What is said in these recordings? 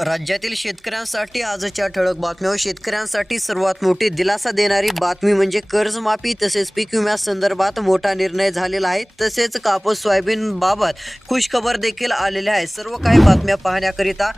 राज्यातील शेतकऱ्यांसाठी आजच्या ठळक बातम्या शेतकऱ्यांसाठी सर्वात मोठी दिलासा देणारी बातमी म्हणजे कर्जमाफी तसेच पीक विम्यासंदर्भात मोठा निर्णय झालेला आहे. तसेच कापूस सोयाबीन बाबत खुशखबर देखील आलेल्या आहे. सर्व काही बातम्या पाहण्याकरिता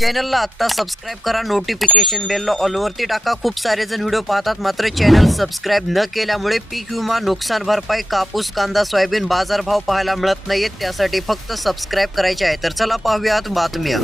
चॅनलला आत्ता सबस्क्राईब करा. नोटिफिकेशन बेलला ऑलवरती टाका. खूप सारे जण व्हिडिओ पाहतात मात्र चॅनल सबस्क्राईब न केल्यामुळे पीक विमा नुकसान भरपाई कापूस कांदा सोयाबीन बाजारभाव पाहायला मिळत नाहीत. त्यासाठी फक्त सबस्क्राईब करायचे आहे. तर चला पाहूयात बातम्या.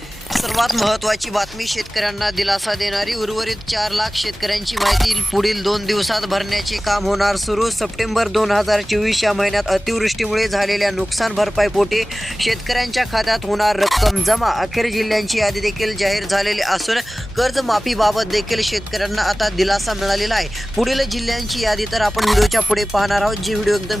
सर्वात महत्त्वाची बातमी शेतकऱ्यांना दिलासा देणारी उर्वरित चार लाख शेतकऱ्यांची माहिती. पुढील दोन दिवसात भरण्याचे काम होणार सुरू. सप्टेंबर दोन हजार चोवीस या महिन्यात अतिवृष्टीमुळे झालेल्या नुकसान भरपाईपोटी शेतकऱ्यांच्या खात्यात होणार रक्कम जमा. अखेर जिल्ह्यांची यादी देखील जाहीर झालेली असून कर्जमाफीबाबत देखील शेतकऱ्यांना आता दिलासा मिळालेला आहे. पुढील जिल्ह्यांची यादी तर आपण व्हिडिओच्या पुढे पाहणार आहोत. जे व्हिडिओ एकदम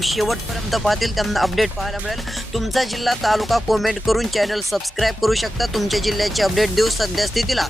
शेवटपर्यंत पाहतील त्यांना अपडेट पाहायला मिळेल. तुमचा जिल्हा तालुका कॉमेंट करून चॅनल सबस्क्राईब करू शकता. तुमच्या जिल्ह्याची अपडेट देऊ सध्या स्थितीला.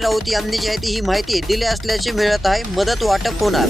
राऊत यांनी जी आहे ती ही माहिती दिली असल्याचे मिळत आहे. मदत वाटप होणार.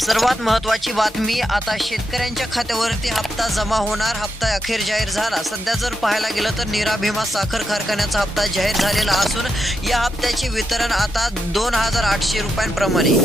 सर्वात महत्त्वाची बातमी आता शेतकऱ्यांच्या खात्यावरती हप्ता जमा होणार. हप्ता अखेर जाहीर झाला. सध्या जर पाहायला गेलं तर नीरा भीमा साखर कारखान्याचा हप्ता जाहीर झालेला असून या हप्त्याचे वितरण आता दोन हजार आठशे रुपयांप्रमाणे.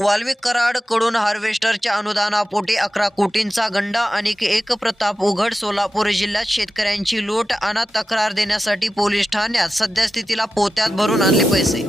वाल्मिक कराडकडून हार्वेस्टरच्या अनुदानापोटी अकरा कोटींचा गंडा आणि एक प्रताप उघड सोलापूर जिल्ह्यात शेतकऱ्यांची लूट अना तक्रार देण्यासाठी पोलीस ठाण्यात सध्या स्थितीला पोत्यात भरून आणले पैसे.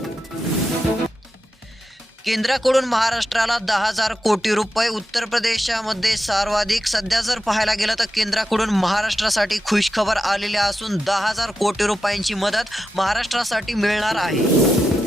केंद्राकडून महाराष्ट्राला दहा हजार कोटी रुपये उत्तर प्रदेशामध्ये सर्वाधिक. सध्या जर पाहायला गेलं तर केंद्राकडून महाराष्ट्रासाठी खुशखबर आलेली असून दहा हजार कोटी रुपयांची मदत महाराष्ट्रासाठी मिळणार आहे.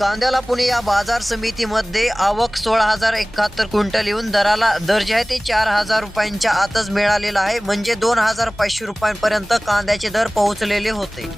कांद्याला पुणे या बाजार समितीमध्ये आवक सोळा हजार एकाहत्तर क्विंटल येऊन दराला दर्जा आहे. ते चार हजार रुपयांच्या आतच मिळालेला आहे. म्हणजे दोन हजार पाचशे रुपयांपर्यंत कांद्याचे दर पोहोचलेले होते.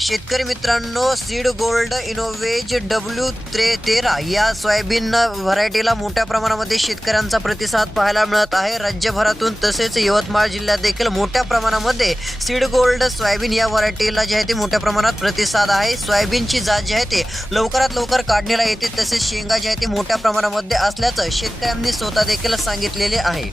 शेतकरी मित्रांनो सीड गोल्ड इनोवेज डब्ल्यू त्रे तेरा या सोयाबीन व्हरायटीला मोठ्या प्रमाणामध्ये शेतकऱ्यांचा प्रतिसाद पाहायला मिळत आहे. राज्यभरातून तसेच यवतमाळ जिल्ह्यात देखील मोठ्या प्रमाणामध्ये सीड गोल्ड सोयाबीन या व्हरायटीला जे आहे ते मोठ्या प्रमाणात प्रतिसाद आहे. सोयाबीनची जात जी आहे ते लवकरात लवकर काढणीला येते तसेच शेंगा जे आहे ते मोठ्या प्रमाणामध्ये असल्याचं शेतकऱ्यांनी स्वतः देखील सांगितलेले आहे.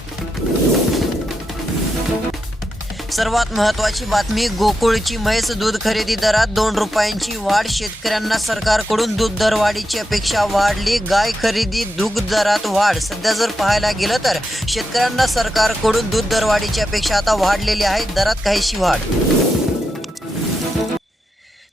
सर्वात महत्त्वाची बातमी गोकुळची म्हैस दूध खरेदी दरात दोन रुपयांची वाढ. शेतकऱ्यांना सरकारकडून दूध दरवाढीची अपेक्षा वाढली. गाय खरेदी दूध दरात वाढ. सध्या जर पाहायला गेलं तर शेतकऱ्यांना सरकारकडून दूध दरवाढीची अपेक्षा आता वाढलेली आहे. दरात काहीशी वाढ.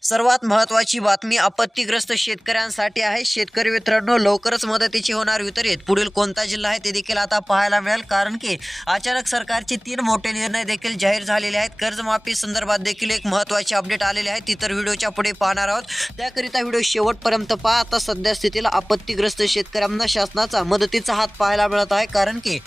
सर्वात महत्त्वाची बातमी आपत्तीग्रस्त शेतकऱ्यांसाठी आहे. शेतकरी मित्रांनो लवकरच मदतीची होणार वितरित. पुढील कोणता जिल्हा आहे ते देखील आता पाहायला मिळेल. कारण की अचानक सरकारचे तीन मोठे निर्णय देखील जाहीर झालेले आहेत. कर्जमाफी संदर्भात देखील एक महत्त्वाची अपडेट आलेली आहे. ती तर व्हिडिओच्या पुढे पाहणार आहोत. त्याकरिता व्हिडिओ शेवटपर्यंत पहा. आता सध्या स्थितीला आपत्तीग्रस्त शेतकऱ्यांना शासनाचा मदतीचा हात पाहायला मिळत आहे. कारण की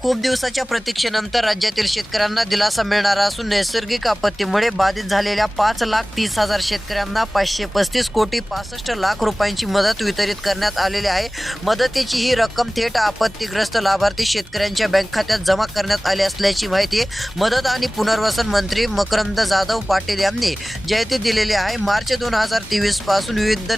खूप दिवसाच्या प्रतीक्षेनंतर राज्यातील शेतकऱ्यांना दिलासा मिळणार असून नैसर्गिक आपत्तीमुळे बाधित झालेल्या पाच लाख तीस हजार शेतकऱ्यांना पाचशे पस्तीस कोटी पासष्ट लाख रुपयांची मदत वितरित करण्यात आलेली आहे. मदतीची ही रक्कम थेट आपत्तीग्रस्त लाभार्थी शेतकऱ्यांच्या बँक खात्यात जमा करण्यात आली असल्याची माहिती मदत आणि पुनर्वसन मंत्री मकरंद जाधव पाटील यांनी जयती दिलेली आहे. मार्च दोन हजार तेवीसपासून विविध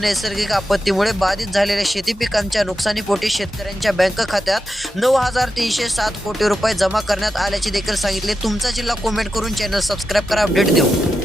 नैसर्गिक आपत्तीमुळे बाधित झालेल्या शेती पिकांच्या नुकसानीपोटी शेतकऱ्यांच्या बँक खात्यात नऊ हजार तीनशे सात कोटी रुपये जमा करण्यात आल्याचे देखील सांगितले. तुमचा जिल्हा कमेंट करून चॅनल सबस्क्राईब करा. अपडेट देऊ.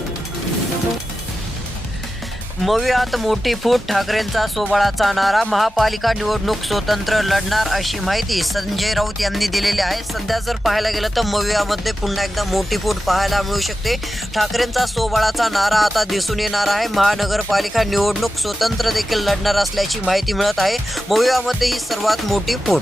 मवियात मोठी फूट ठाकरेंचा सोबळाचा नारा. महापालिका निवडणूक स्वतंत्र लढणार अशी माहिती संजय राऊत यांनी दिलेली आहे. सध्या जर पाहायला गेलं तर मवियामध्ये पुन्हा एकदा मोठी फूट पाहायला मिळू शकते. ठाकरेंचा सोबळाचा नारा आता दिसून येणार आहे. महानगरपालिका निवडणूक स्वतंत्र देखील लढणार असल्याची माहिती मिळत आहे. मवियामध्ये ही सर्वात मोठी फूट.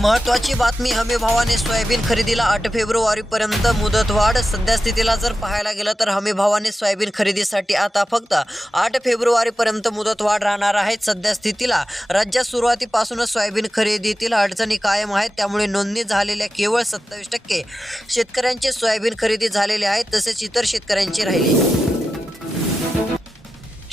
महत्त्वाची बातमी हमी भावाने सोयाबीन खरेदीला आठ फेब्रुवारीपर्यंत मुदतवाढ. सध्या स्थितीला जर पाहायला गेलं तर हमी भावाने सोयाबीन खरेदीसाठी आता फक्त आठ फेब्रुवारीपर्यंत मुदतवाढ राहणार आहे. सध्या स्थितीला राज्यात सुरुवातीपासूनच सोयाबीन खरेदीतील अडचणी कायम आहेत. त्यामुळे नोंदणी झालेल्या केवळ सत्तावीस टक्के शेतकऱ्यांचे सोयाबीन खरेदी झालेले आहेत तसेच इतर शेतकऱ्यांची राहिली.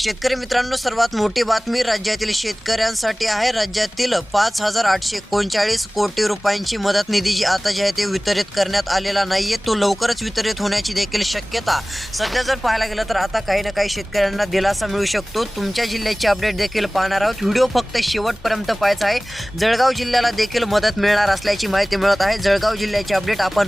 शेतकरी मित्रांनो सर्वात मोठी बातमी राज्यातील शेतकऱ्यांसाठी आहे. राज्यातील पाच हजार आठशे एकोणचाळीस कोटी रुपयांची मदत निधी जी आता जी आहे ते वितरित करण्यात आलेला नाहीये. तो लवकरच वितरित होण्याची देखील शक्यता सध्या जर पाहायला गेलं तर आता काही ना काही शेतकऱ्यांना दिलासा मिळू शकतो. तुमच्या जिल्ह्याची अपडेट देखील पाहणार आहोत. व्हिडिओ फक्त शेवटपर्यंत पाहायचा आहे. जळगाव जिल्ह्याला देखील मदत मिळणार असल्याची माहिती मिळत आहे. जळगाव जिल्ह्याची अपडेट आपण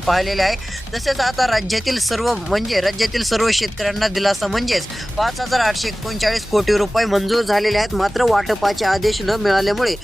पाहिलेले आहे. तसेच आता राज्यातील सर्व म्हणजे राज्यातील सर्व शेतकऱ्यांना दिलासा म्हणजेच पाच हजार आठशे एकोणचाळीस कोटी रुपये मंजूर झालेले आहेत. मात्र वाटपाचे आदेश न मिळाल्यामुळे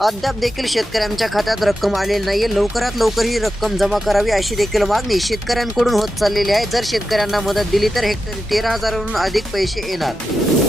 अद्याप देखील शेतकऱ्यांच्या खात्यात रक्कम आलेली नाहीये. लवकरात लवकर ही रक्कम जमा करावी अशी देखील मागणी शेतकऱ्यांकडून होत चाललेली आहे. जर शेतकऱ्यांना मदत दिली तर हेक्टरी तेरा हजारांहून अधिक पैसे येणार.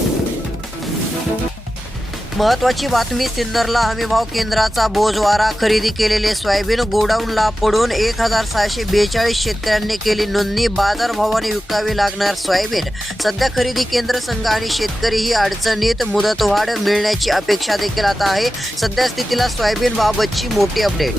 महत्वाची बातमी सिन्नरला हमीभाव केंद्राचा बोजवारा. खरेदी केलेले सोयाबीन गोडाऊनला पडून एक हजार सहाशे बेचाळीस शेतकऱ्यांनी केली नोंदणी. बाजारभावाने विकावी लागणार सोयाबीन. सध्या खरेदी केंद्र संघ आणि शेतकरी ही अडचणीत मुदतवाढ मिळण्याची अपेक्षा देखील आता आहे. सध्या स्थितीला सोयाबीन बाबतची मोठी अपडेट.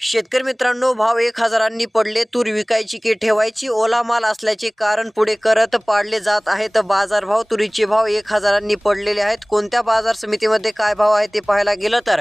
शेतकरी मित्रांनो भाव एक हजारांनी पडले. तूर विकायची की ठेवायची? ओला माल असल्याचे कारण पुढे करत पाडले जात आहेत. बाजारभाव तुरीचे भाव एक हजारांनी पडलेले आहेत. कोणत्या बाजार समितीमध्ये काय भाव आहे ते पाहायला गेलं तर?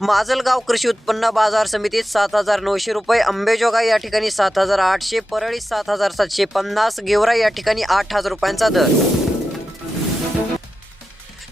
माजलगाव कृषी उत्पन्न बाजार समितीत सात हजार नऊशे रुपये अंबेजोगा या ठिकाणी सात हजार आठशे परळी सात हजार सातशे पन्नास गेवरा या ठिकाणी आठ हजार रुपयांचा दर.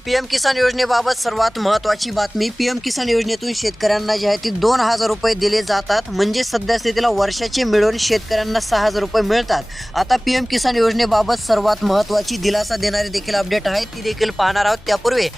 पीएम किसान योजनेबाबत सर्वात महत्त्वाची बातमी पीएम किसान योजनेतून शेतकऱ्यांना जे आहे ती दोन हजार रुपये दिले जातात. म्हणजे सध्या स्थितीला वर्षाचे मिळून शेतकऱ्यांना सहा हजार रुपये मिळतात. आता पीएम किसान योजनेबाबत सर्वात महत्त्वाची दिलासा देणारी देखील अपडेट आहे ती देखील पाहणार आहोत. त्यापूर्वी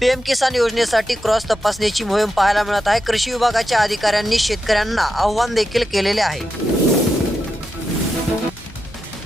पीएम किसान योजनेसाठी क्रॉस तपासणीची मोहीम पाहायला मिळत आहे. कृषी विभागाच्या अधिकाऱ्यांनी शेतकऱ्यांना आव्हान देखील केलेले आहे.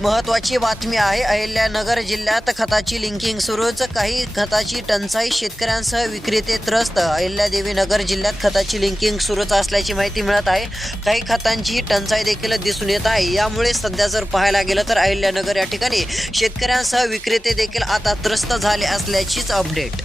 महत्वाची बातमी आहे. अहिल्यानगर जिल्ह्यात खताची लिंकिंग सुरूच. काही खताची टंचाई शेतकऱ्यांसह विक्रेते त्रस्त. अहिल्यादेवी नगर जिल्ह्यात खताची लिंकिंग सुरूच असल्याची माहिती मिळत आहे. काही खतांची टंचाई देखील दिसून येत आहे. यामुळे सध्या जर पाहायला गेलं तर अहिल्यानगर या ठिकाणी शेतकऱ्यांसह विक्रेते देखील आता त्रस्त झाले असल्याचीच अपडेट.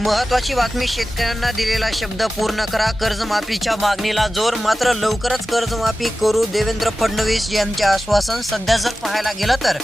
महत्वाची बातमी शेतकऱ्यांना दिलेला शब्द पूर्ण करा. कर्जमाफीच्या मागणीला जोर मात्र लवकरच कर्जमाफी करू देवेंद्र फडणवीस यांचे आश्वासन सध्या जर पाहायला गेलं तर.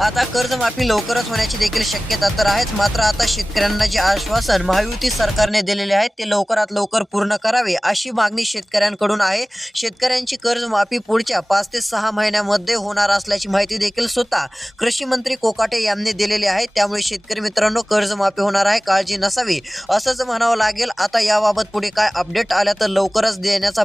आता कर्जमाफी लवकरच होण्याची देखील शक्यता तर आहेच. मात्र आता शेतकऱ्यांना जे आश्वासन महायुती सरकारने दिलेले आहे ते लवकरात लवकर पूर्ण करावे अशी मागणी शेतकऱ्यांकडून आहे. शेतकऱ्यांची कर्जमाफी पुढच्या पाच ते सहा महिन्यामध्ये होणार असल्याची माहिती देखील स्वतः कृषी मंत्री कोकाटे यांनी दिलेली आहे. त्यामुळे शेतकरी मित्रांनो कर्जमाफी होणार आहे काळजी नसावी असंच म्हणावं लागेल. आता याबाबत पुढे काय अपडेट आल्या तर लवकरच देण्याचा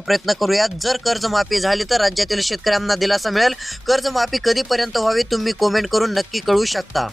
प्रयत्न करूयात. जर कर्जमाफी झाली तर राज्यातील शेतकऱ्यांना दिलासा मिळेल. कर्जमाफी कधीपर्यंत व्हावी तुम्ही कमेंट करून नक्की कळू शकता.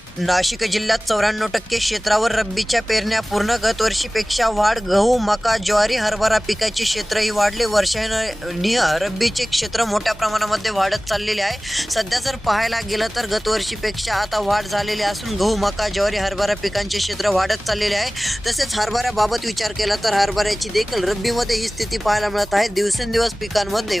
नाशिक जिल्ह्यात चौऱ्याण्णव टक्के क्षेत्रावर रब्बीच्या पेरण्या पूर्ण गतवर्षीपेक्षा वाढ गहू मका ज्वारी हरभरा पिकाचे क्षेत्रही वाढले. वर्षानिय रब्बीचे क्षेत्र मोठ्या प्रमाणामध्ये वाढत चाललेले आहे. सध्या जर पाहायला गेलं तर गतवर्षीपेक्षा आता वाढ झालेली असून गहू मका ज्वारी हरभरा पिकांचे क्षेत्र वाढत चाललेले आहे. तसेच हरभऱ्याबाबत विचार केला तर हरभऱ्याची देखील रब्बीमध्ये ही स्थिती पाहायला मिळत आहे. दिवसेंदिवस पिकांमध्ये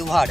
वाढ.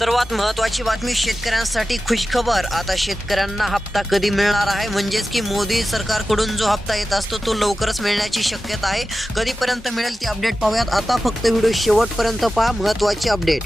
सर्वात महत्त्वाची बातमी शेतकऱ्यांसाठी खुशखबर. आता शेतकऱ्यांना हप्ता कधी मिळणार आहे? म्हणजेच की मोदी सरकारकडून जो हप्ता येत असतो तो लवकरच मिळण्याची शक्यता आहे. कधीपर्यंत मिळेल ती अपडेट पाहूयात. आता फक्त व्हिडिओ शेवटपर्यंत पहा. महत्त्वाची अपडेट.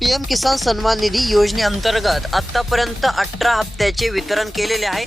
पी एम किसान सन्मान निधी योजनेअंतर्गत आत्तापर्यंत अठरा हप्त्याचे वितरण केलेले आहे.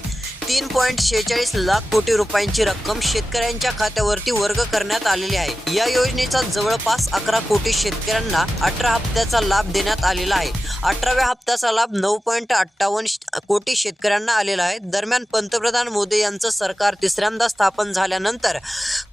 तीन पॉईंट शेहेचाळीस लाख कोटी रुपयांची रक्कम शेतकऱ्यांच्या खात्यावरती वर्ग करण्यात आलेली आहे. या योजनेचा जवळपास अकरा कोटी शेतकऱ्यांना अठरा हप्त्याचा लाभ देण्यात आलेला आहे. अठराव्या हप्त्याचा लाभ नऊ पॉईंट अठ्ठावन्न कोटी शेतकऱ्यांना आलेला आहे. दरम्यान पंतप्रधान मोदी यांचं सरकार तिसऱ्यांदा स्थापन झाल्यानंतर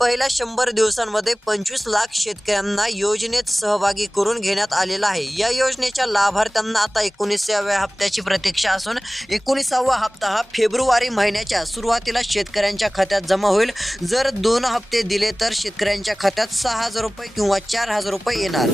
पहिल्या शंभर दिवसांमध्ये पंचवीस लाख शेतकऱ्यांना योजनेत सहभागी करून घेण्यात आलेला आहे. या योजनेच्या लाभार्थ्यांना आता एकोणीसाव्या हप्त्याची प्रतीक्षा असून एकोणीसावा हप्ता हा फेब्रुवारी महिन्याच्या सुरुवातीला शेतकऱ्यांच्या खात्यात जमा होईल. जर दोन हप्ते दिले तर शेतकऱ्यांच्या खात्यात सहा हजार रुपये किंवा चार हजार रुपये येणार.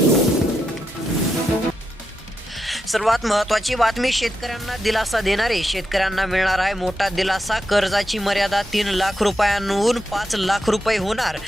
सर्वात महत्त्वाची बातमी शेतकऱ्यांना दिलासा देणारे. शेतकऱ्यांना मिळणार आहे मोठा दिलासा. कर्जाची मर्यादा तीन लाख रुपयांहून पाच लाख रुपये होणार.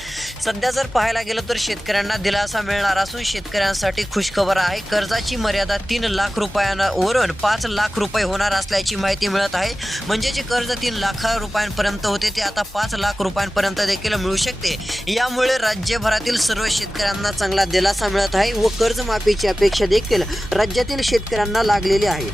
सध्या जर पाहायला गेलं तर शेतकऱ्यांना दिलासा मिळणार असून शेतकऱ्यांसाठी खुशखबर आहे. कर्जाची मर्यादा तीन लाख रुपयांवरून पाच लाख रुपये होणार असल्याची माहिती मिळत आहे. म्हणजे जे कर्ज तीन लाख रुपयांपर्यंत होते ते आता पाच लाख रुपयांपर्यंत देखील मिळू शकते. यामुळे राज्यभरातील सर्व शेतकऱ्यांना चांगला दिलासा मिळत आहे व कर्जमाफीची अपेक्षा देखील राज्यातील शेतकऱ्यांना लागलेली आहे.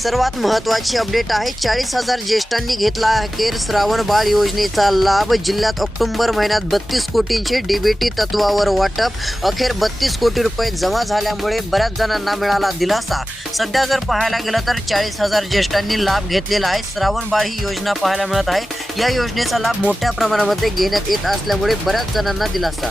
सर्वात महत्त्वाची अपडेट आहे चाळीस हजार ज्येष्ठांनी घेतला अखेर श्रावण बाळ योजनेचा लाभ. जिल्ह्यात ऑक्टोबर महिन्यात बत्तीस कोटींचे डीबीटी तत्वावर वाटप. अखेर बत्तीस कोटी रुपये जमा झाल्यामुळे बऱ्याच जणांना मिळाला दिलासा. सध्या जर पाहायला गेलं तर चाळीस हजार ज्येष्ठांनी लाभ घेतलेला आहे. श्रावण बाळ ही योजना पाहायला मिळत आहे. या योजनेचा लाभ मोठ्या प्रमाणामध्ये घेण्यात येत असल्यामुळे बऱ्याच जणांना दिलासा.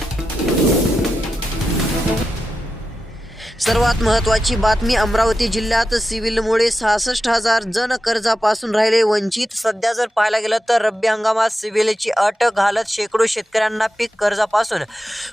सर्वात महत्त्वाची बातमी अमरावती जिल्ह्यात सिव्हिलमुळे सहासष्ट हजार जण कर्जापासून राहिले. वंचित सध्या जर पाहायला गेलं तर रब्बी हंगामात सिव्हिलची अट घालत शेकडो शेतकऱ्यांना पीक कर्जापासून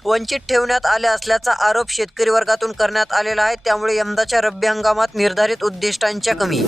वंचित ठेवण्यात आले असल्याचा आरोप शेतकरी वर्गातून करण्यात आलेला आहे. त्यामुळे यंदाच्या रब्बी हंगामात निर्धारित उद्दिष्टांच्या कमी.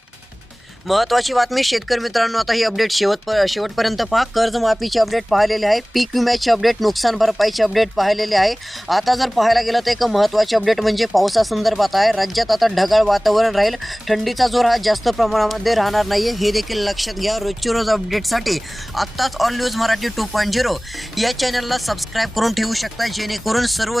महत्त्वाची बातमी शेतकरी मित्रांनो आता ही अपडेट शेवट शेवटपर्यंत पहा. कर्जमाफीची अपडेट पाहिलेली आहे. पीक विम्याची अपडेट नुकसान भरपाईची अपडेट पाहिलेली आहे. आता जर पाहायला गेलं तर एक महत्त्वाचे अपडेट म्हणजे पावसासंदर्भात आहे. राज्यात आता ढगाळ वातावरण राहील. थंडीचा जोर हा जास्त प्रमाणामध्ये राहणार नाही हे देखील लक्षात घ्या. रोजची रोज अपडेटसाठी आत्ताच all news Marathi two point zero या चॅनलला सबस्क्राईब करून ठेवू शकता. जेणेकरून सर्व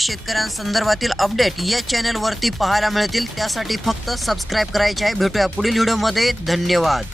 शेतकऱ्यांसंदर्भातील अपडेट या चॅनलवरती पाहायला मिळतील. त्यासाठी फक्त सबस्क्राईब करायचे आहे. भेटूया पुढील व्हिडिओमध्ये धन्यवाद